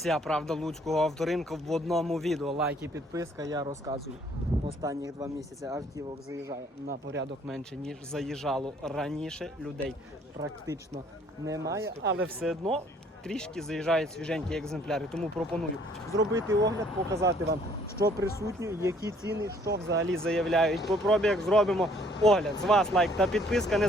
Вся правда луцького авторинку в одному відео. Лайк і підписка. Я розказую. Останніх два місяці автівок заїжджає на порядок менше, ніж заїжджало раніше. Людей практично немає, але все одно трішки заїжджають свіженькі екземпляри. Тому пропоную зробити огляд, показати вам, що присутні, які ціни, що взагалі заявляють. По пробігах зробимо огляд. З вас лайк та підписка. Не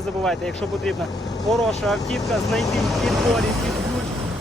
забувайте, якщо потрібна хороша автівка, знайти підборі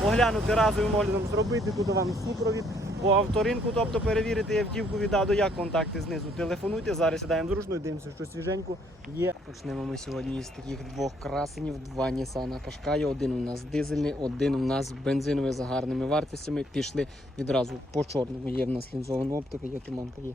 оглянути разовим оглядом, зробити тут вам супровід по авторинку, тобто перевірити автівку від А до як контакти знизу. Телефонуйте. Зараз сідаємо зручно дивимося, що свіженько є. Почнемо ми сьогодні із таких двох красенів. Два Nissan Qashqai. Один у нас дизельний, один у нас бензиновий за гарними вартостями. Пішли відразу по чорному. Є в нас лінзована оптика, є туманка, є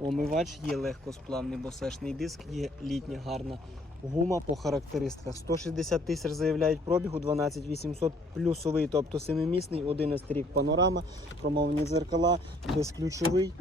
омивач, є легкосплавний босешний диск, є літня гарна гума по характеристиках. 160 тисяч заявляють пробігу, 12 800 плюсовий, тобто семимісний, 11 рік панорама, промовні дзеркала, безключовий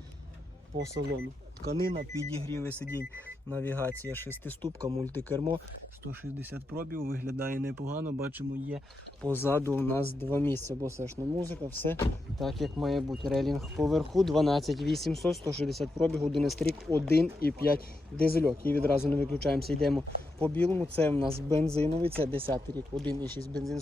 по салону. Тканина, підігріви сидінь, навігація, шестиступка, мультикермо, 160 пробів, виглядає непогано. Бачимо, є позаду у нас два місця, бо все ж на музика, все так як має бути. Релінг поверху 12 800, 160 пробігу, 11 рік, 1,5 дизельок. І відразу не виключаємося, йдемо по білому. Це в нас бензиновий, це 10 рік, 1,6 бензин,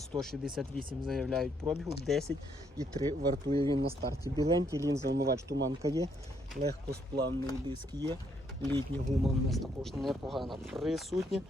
168 заявляють пробігу, 10,3 вартує він на старті. Біленький, лінза, омивач, туманка є, легкосплавний диск є. Літня гума у нас також непогана присутня.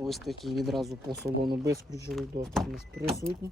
Ось такий відразу по салону безключовий доступ у нас присутній.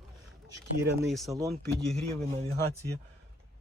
Шкіряний салон, підігріви, навігація.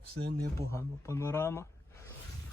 Все непогано. Панорама.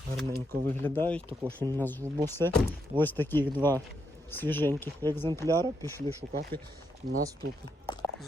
Гарненько виглядають. Також він у нас в босе. Ось таких два свіженьких екземпляра. Пішли шукати наступний.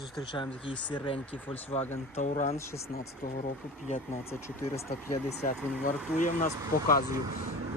Зустрічаємо такий сіренький Volkswagen Tauran 16-го року 15450 він вартує. В нас показую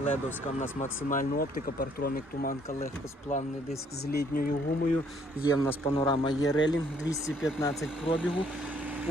ледовська в нас максимальна оптика, парктроник, туманка, легкосплавний диск з літньою гумою. Є в нас панорама, є релінг 215 пробігу.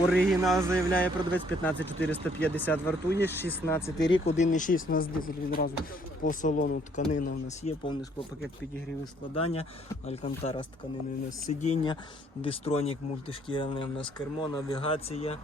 Оригінал заявляє продавець 15450 вартує, 16 рік, 1,6 у нас дизель відразу по салону тканина у нас є, повний склопакет підігрівів складання, алькантара з тканиною у нас сидіння, дистронік мультишкіряне у нас кермо, навігація.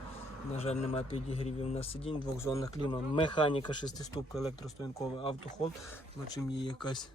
На жаль, немає підігрівів на сидінь, двохзонна кліма, механіка, шестиступка, електростоянковий автохол. Бачимо, є якась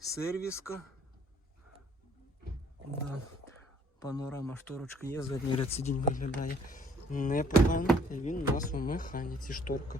сервіска. Да. Панорама шторочка є, задній ряд сидінь виглядає непогано. І він у нас у механіці шторка.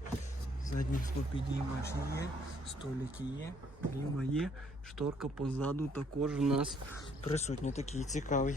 Задній склопідіймач є, столики є, кліма є, шторка позаду також у нас присутня. Такий цікавий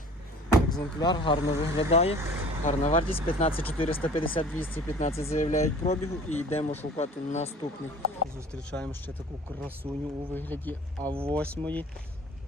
екземпляр, гарно виглядає. Гарна вартість 15 450 215 заявляють пробігу і йдемо шукати наступний. Зустрічаємо ще таку красуню у вигляді А8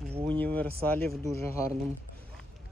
в універсалі в дуже гарному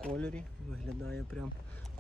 кольорі. Виглядає прям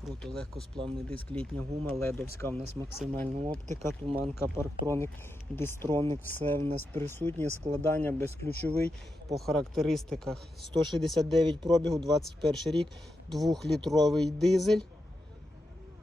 круто, легкосплавний диск, літня гума, ледовська в нас максимальна оптика, туманка, парктроник, дистроник, все в нас присутнє, складання безключовий по характеристиках. 169 пробігу, 21 рік, 2-літровий дизель.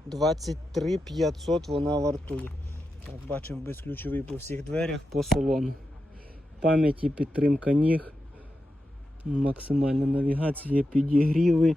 23 500 вона вартує. Так, бачимо безключовий по всіх дверях по салону. Пам'яті, підтримка ніг, максимальна навігація, підігріви,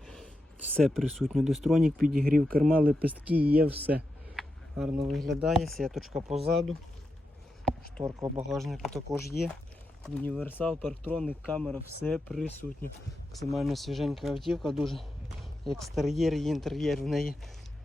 все присутнє. Дистронік, підігрів керма, лепестки, є все. Гарно виглядає, сіточка позаду. Шторка багажника також є. Універсал, парктроник, камера, все присутнє. Максимально свіженька автівка, дуже екстер'єр і інтер'єр в неї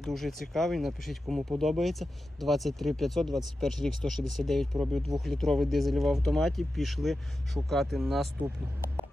дуже цікавий. Напишіть, кому подобається. 23 500, 21 рік 169 пробів 2-літровий дизель в автоматі. Пішли шукати наступну.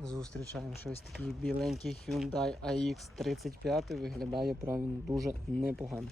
Зустрічаємо щось такий біленький Hyundai AX35. Виглядає правильно дуже непогано.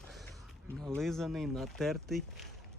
Нализаний, натертий,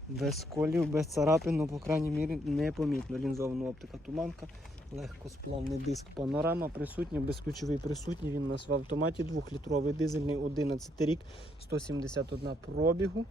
без колів, без царапин, ну, по крайній мірі, непомітно. Лінзована оптика туманка, легкосплавний диск панорама присутній, безключовий присутній. Він у нас в автоматі 2-літровий дизельний 11 рік, 171 пробігу,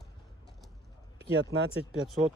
15 500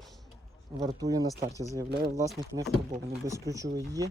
вартує на старті. Заявляє, власник не фарбований. Безключовий є,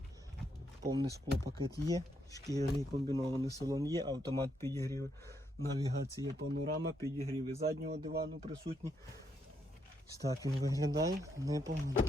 повний склопакет є, шкіряний комбінований салон є, автомат підігрів, навігація панорама, підігріви заднього дивану присутні. Так він виглядає, непогано.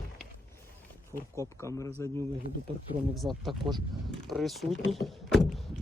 Фуркоп, камера заднього вигляду, парктроник зад також присутній.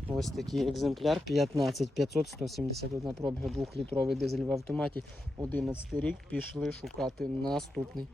Ось такий екземпляр 15500, 171 пробіга, 2-літровий дизель в автоматі, 11 рік. Пішли шукати наступний.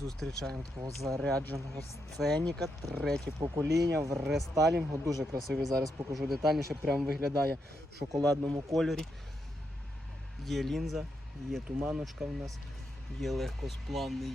Зустрічаємо такого зарядженого сценіка, третє покоління в рестайлінгу. Дуже красивий. Зараз покажу детальніше. Прям виглядає в шоколадному кольорі. Є лінза, є туманочка у нас, є легкосплавний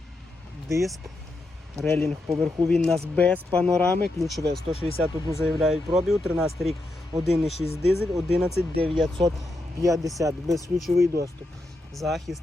диск. Релінг поверху він у нас без панорами. Ключове 161 заявляють пробігу, 13 рік 1,6 дизель, 11950 безключовий доступ. Захист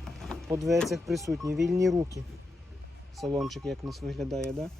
по дверцях присутні, вільні руки. Салончик як у нас виглядає, да?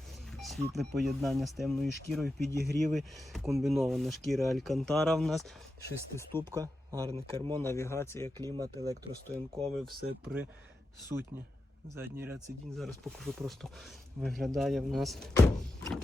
світле поєднання з темною шкірою, підігріви, комбінована шкіра Алькантара в нас, шестиступка, гарне кермо, навігація, клімат, електростоянкове, все присутнє. Задній ряд сидінь зараз покажу, просто виглядає в нас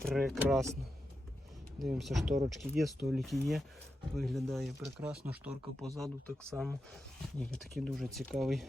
прекрасно. Дивимося, шторочки є, столики є. Виглядає прекрасно, шторка позаду так само. І такий дуже цікавий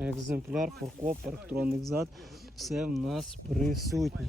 екземпляр, форкоп, парктроник зад. Все в нас присутнє.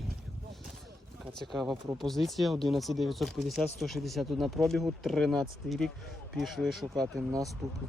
Така цікава пропозиція. 11950, 161 пробігу, 13 рік. Пішли шукати наступну.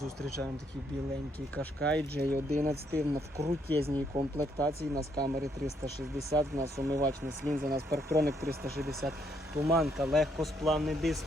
Зустрічаємо такий біленький кашкай J11 в крутезній комплектації. У нас камери 360, у нас омивачний слінза, у нас парктроник 360, туманка, легкосплавний диск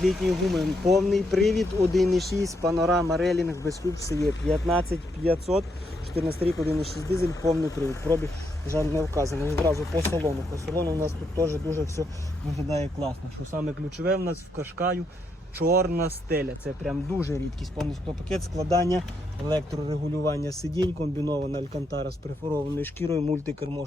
світній гуми, повний привід, 1,6, панорама, релінг, без все є 15500, 14 рік, 1,6 дизель, повний привід. Пробіг вже не вказаний. Відразу по салону. По салону у нас тут теж дуже все виглядає класно. Що саме ключове в нас в кашкаю чорна стеля. Це прям дуже рідкість. Повністю пакет складання, електрорегулювання сидінь, комбінована алькантара з перфорованою шкірою, мультикермо,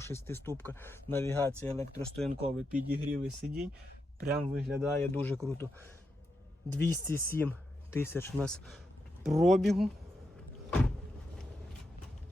шестиступка, навігація, електростоянковий, підігріви сидінь. Прям виглядає дуже круто. 207 тисяч у нас пробігу.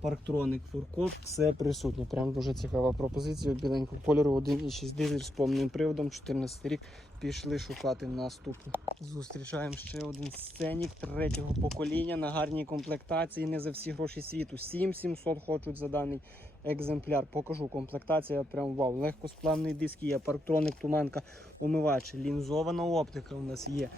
Парктроник, фуркоп, все присутнє. Прям дуже цікава пропозиція. Біленького кольору 1,6 дизель з повним приводом, 14 рік. Пішли шукати наступний. Зустрічаємо ще один сценік третього покоління на гарній комплектації. Не за всі гроші світу. 7700 хочуть за даний екземпляр. Покажу комплектація. Прям вау. Легкосплавний диск є, парктроник, туманка, умивач, лінзована оптика у нас є.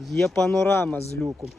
Є панорама з люком.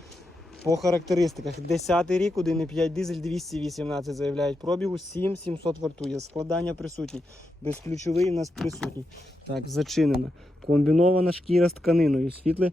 По характеристиках 10 рік, 1,5 дизель, 218 заявляють пробігу, 7700 вартує. Складання присутні. Безключовий у нас присутній. Так, зачинена. Комбінована шкіра з тканиною. Світле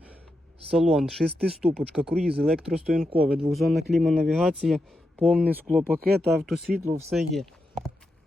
салон, шестиступочка, круїз, електростоянкове, двохзонна кліма навігація, повний склопакет, автосвітло, все є.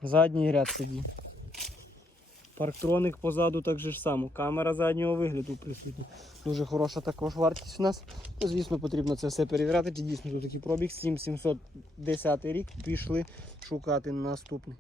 Задній ряд сидів. Парктроник позаду так же ж само. Камера заднього вигляду присутня. Дуже хороша також вартість у нас. Звісно, потрібно це все перевіряти. Чи дійсно тут такий пробіг. 7710 рік. Пішли шукати наступний.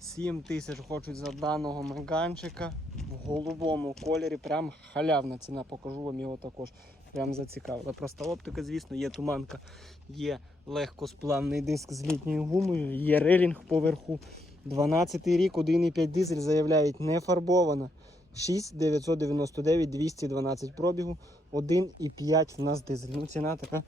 7 тисяч хочуть за даного меганчика в голубому кольорі. Прям халявна ціна. Покажу вам його також. Прям зацікавила. Проста оптика, звісно, є туманка, є легкосплавний диск з літньою гумою, є релінг поверху. 12 рік, 1,5 дизель заявляють не фарбована. 6 999 212 пробігу, 1,5 в нас дизель. Ну, ціна така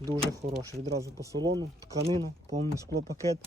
дуже хороша. Відразу по салону, тканина, повний склопакет.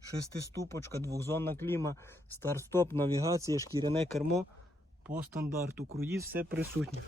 Шестиступочка, двохзонна кліма, старт-стоп, навігація, шкіряне кермо. По стандарту круїз все присутнє.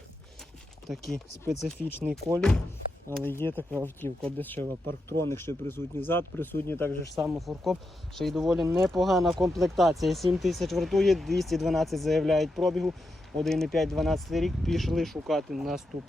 Такий специфічний колір. Але є така автівка дешева. Парктроник ще присутній зад, присутній так же ж само фуркоп. Ще й доволі непогана комплектація. 7 тисяч вартує, 212 заявляють пробігу. 1,5 12 рік пішли шукати наступ.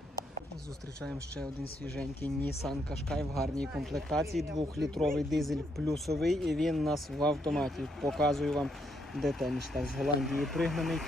Зустрічаємо ще один свіженький Nissan Qashqai в гарній комплектації. Двохлітровий дизель плюсовий і він у нас в автоматі. Показую вам детальніше. Так, з Голландії пригнаний.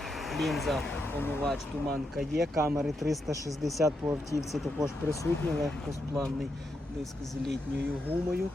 Лінза, омивач, туманка є. Камери 360 по автівці також присутні. Легкосплавний диск з літньою гумою.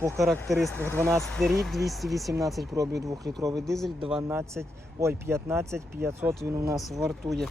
По характеристиках 12 рік, 218 пробів, 2-літровий дизель, 12, ой, 15 500 він у нас вартує.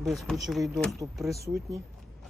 Безключовий доступ присутній.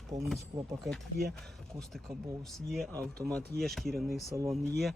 Повний склопакет є, акустика Bose є, автомат є, шкіряний салон є,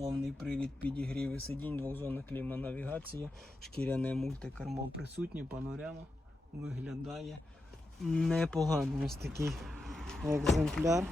повний привід підігріви сидінь, двохзонна кліма навігація, шкіряне мультикермо присутнє, панорама виглядає непогано. Ось такий екземпляр.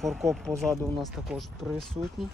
Форкоп позаду у нас також присутній.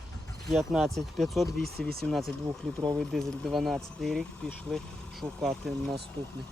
15 500, 218 2-літровий дизель, 12 рік. Пішли шукати наступний.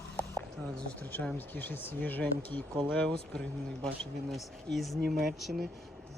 Так, зустрічаємо такий ще свіженький колеус, пригнаний, бачив він із Німеччини.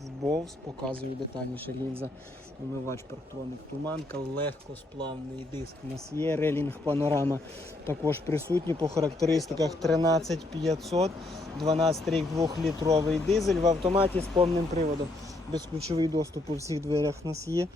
В Бовс, показую детальніше лінза. Умивач парктроник туманка, легкосплавний диск. У нас є релінг панорама. Також присутні по характеристиках 13500, 12 рік 2-літровий дизель в автоматі з повним приводом. Безключовий доступ у всіх дверях у нас є.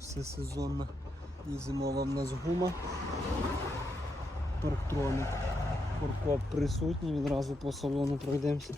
Все сезонно і зимова в нас гума. Парктроник. Фуркоп присутній, відразу по салону пройдемося.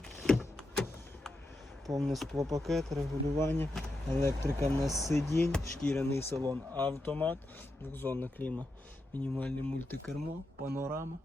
Повний склопакет, регулювання, електрика в нас сидінь, шкіряний салон, автомат, двохзонна кліма, мінімальне мультикермо, панорама.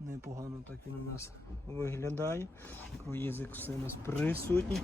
Непогано так він у нас виглядає. Круїзик все у нас присутній.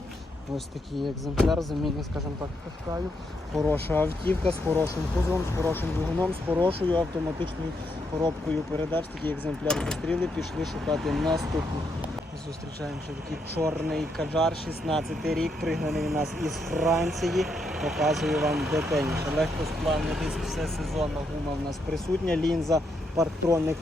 Ось такий екземпляр, замінний, скажімо так, пускаю. Хороша автівка з хорошим кузовом, з хорошим двигуном, з хорошою автоматичною коробкою передач. Такий екземпляр зустріли, пішли шукати наступний. Зустрічаємо ще такий чорний каджар, 16 рік, пригнаний у нас із Франції. Показую вам детальніше. Легкосплавний диск, все сезонна гума в нас присутня. Лінза парктроник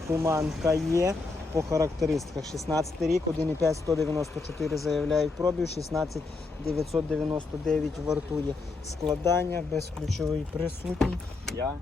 туманка є. По характеристиках 16 рік, 1,5 194 заявляють пробів, 16 999 вартує складання, безключовий присутній. Я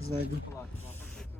Ззаді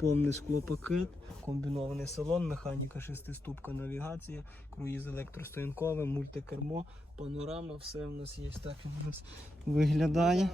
повний склопакет, комбінований салон, механіка шестиступка навігація, круїз електростоянкове, мультикермо, панорама, все в нас є. Так у нас виглядає.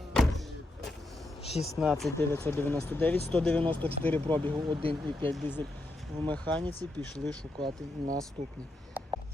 16 999, 194 пробігу, 1,5 дизель в механіці. Пішли шукати наступний.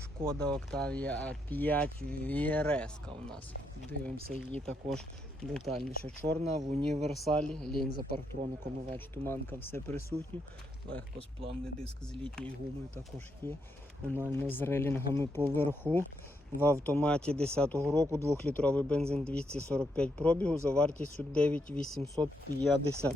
Шкода Octavia A5 VRS у нас. Дивимося її також детальніше. Чорна в універсалі, лінза парктроник, омивач, туманка, все присутнє. Легкосплавний диск з літньою гумою також є. Тонально з релінгами поверху. В автоматі 10-го року 2-літровий бензин 245 пробігу за вартістю 9850.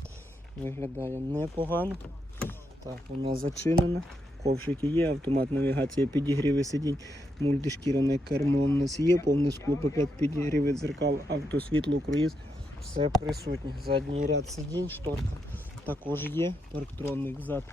Виглядає непогано. Так, вона зачинена. Ковшики є, автомат навігація, підігріви сидінь, мультишкіряне кермо в нас є, повний склопакет, підігріви дзеркал, автосвітло, круїз. Все присутнє. Задній ряд сидінь, шторка також є, парктронник зад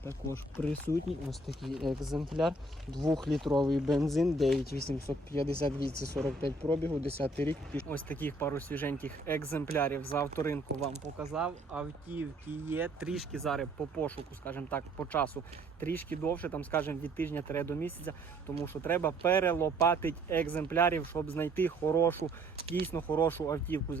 також присутній. Ось такий екземпляр. Двохлітровий бензин, 9850 245 пробігу, 10 рік. Ось таких пару свіженьких екземплярів з авторинку вам показав. Автівки є трішки зараз по пошуку, скажімо так, по часу трішки довше, там, скажімо, від тижня до місяця, тому що треба перелопатити екземплярів, щоб знайти хорошу, дійсно хорошу автівку з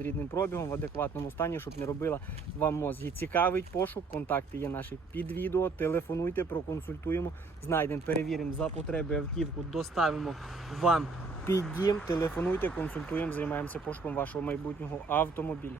рідним пробігом в адекватному стані, щоб не робила вам мозги. Цікавить пошук, контакти є наші під відео. Телефонуйте, проконсультуємо, знайдемо, перевіримо за потреби автівку, доставимо вам під дім. Телефонуйте, консультуємо, займаємося пошуком вашого майбутнього автомобіля.